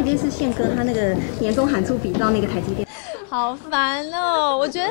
有点是宪哥他那个年终喊出比到那个台积电，好烦哦！我觉得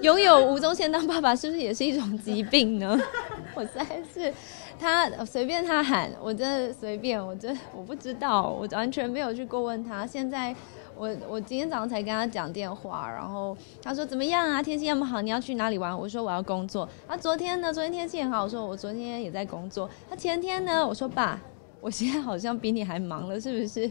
拥有吴宗宪当爸爸是不是也是一种疾病呢？我实在是他随便他喊，我真的随便，我真的我不知道，我完全没有去过问他。现在我我今天早上才跟他讲电话，然后他说怎么样啊？天气那么好，你要去哪里玩？我说我要工作。他昨天呢？昨天天气很好，我说我昨天也在工作。他前天呢？我说爸。我现在好像比你还忙了，是不是？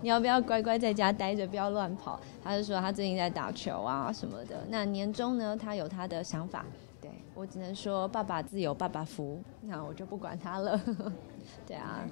你要不要乖乖在家待着，不要乱跑？他就说他最近在打球啊什么的。那年终呢，他有他的想法。对我只能说爸爸自有爸爸福，那我就不管他了。对啊。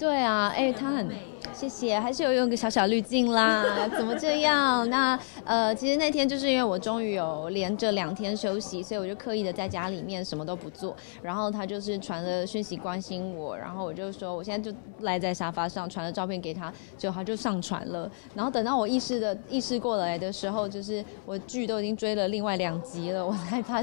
对啊，哎，他很谢谢，还是有用个小小滤镜啦。怎么这样？那呃，其实那天就是因为我终于有连着两天休息，所以我就刻意的在家里面什么都不做。然后他就是传了讯息关心我，然后我就说我现在就赖在沙发上，传了照片给他，就他就上传了。然后等到我意识的意识过来的时候，就是我剧都已经追了另外两集了，我才发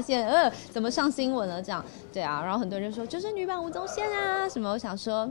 现呃，怎么上新闻了这样？对啊，然后很多人说就是女版吴宗宪啊什么，我想说。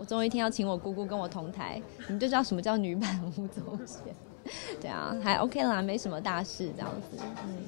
我总有一天要请我姑姑跟我同台，你们就知道什么叫女版吴宗宪。对啊，还 OK 啦，没什么大事这样子。嗯。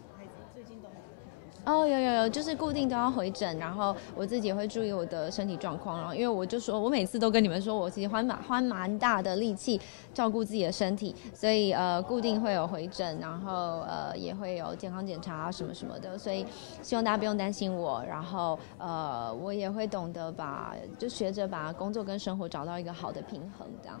哦，有有有，就是固定都要回诊，然后我自己会注意我的身体状况，然后因为我就说我每次都跟你们说，我其实花蛮花蛮大的力气照顾自己的身体，所以呃固定会有回诊，然后呃也会有健康检查什么什么的，所以希望大家不用担心我，然后呃我也会懂得把就学着把工作跟生活找到一个好的平衡这样。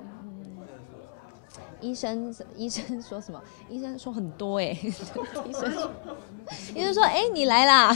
医生医生说什么？医生说很多哎，医生说，医生说哎你来啦，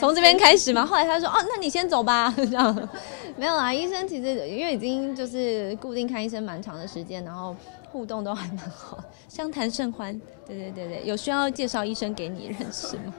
从这边开始嘛。后来他说哦那你先走吧，这样没有啦。医生其实因为已经就是固定看医生蛮长的时间，然后互动都还蛮好，相谈甚欢。对对对对，有需要介绍医生给你认识吗？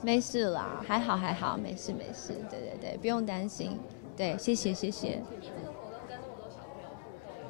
没事啦，还好还好，没事没事。对对对，不用担心。对，谢谢谢谢。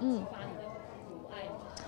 嗯，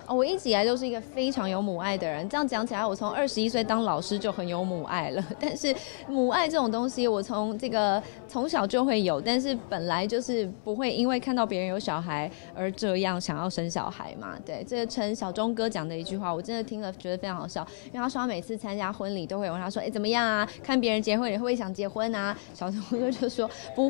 哦，我一直以来都是一个非常有母爱的人。这样讲起来，我从二十一岁当老师就很有母爱了。但是母爱这种东西，我从这个从小就会有，但是本来就是不会因为看到别人有小孩而这样想要生小孩嘛。对，这个陈小钟哥讲的一句话，我真的听了觉得非常好笑。因为他说他每次参加婚礼都会问他说：“哎，怎么样啊？看别人结婚，你会不会想结婚啊？”小钟哥就说：“不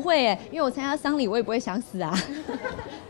会，哎，因为我参加丧礼，我也不会想死啊。”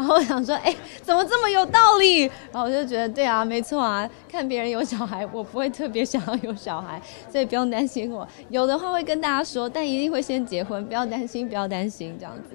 然后我想说，哎，怎么这么有道理？然后我就觉得，对啊，没错啊。看别人有小孩，我不会特别想要有小孩，所以不用担心我。有的话会跟大家说，但一定会先结婚，不要担心，不要担心这样子。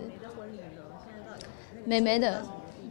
美眉的，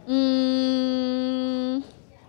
嗯，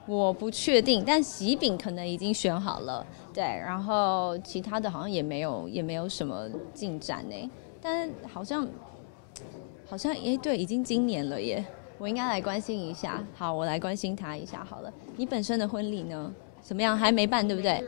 我不确定，但喜饼可能已经选好了，对。然后其他的好像也没有，也没有什么进展呢。但好像。好像哎，对，已经今年了耶，我应该来关心一下。好，我来关心他一下好了。你本身的婚礼呢？怎么样？还没办，对不对？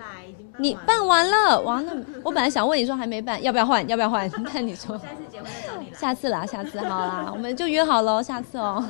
你办完了，完了。我本来想问你说还没办，要不要换？要不要换？那你说。下次结婚找你。下次啦，下次好啦，我们就约好喽，下次哦。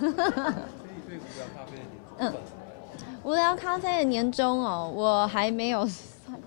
嗯，无聊咖啡的年终哦，我还没有。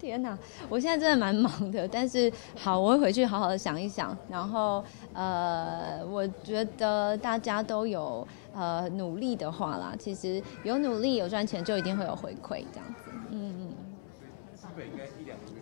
天哪，我现在真的蛮忙的，但是好，我会回去好好的想一想，然后呃，我觉得大家都有呃努力的话啦，其实有努力有赚钱就一定会有回馈这样子，嗯嗯。基本应该一两个月。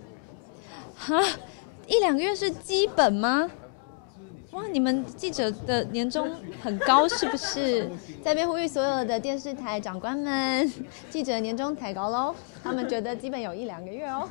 哈，一两个月是基本吗？哇，你们记者的年终很高是不是？在边呼吁所有的电视台长官们，记者年终抬高喽！他们觉得基本有一两个月哦。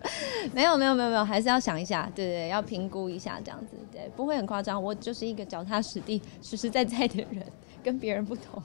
没有没有没有没有，还是要想一下，对对，要评估一下这样子，对，不会很夸张。我就是一个脚踏实地、实实在在的人，跟别人不同。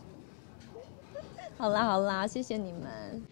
好啦好啦，谢谢你们。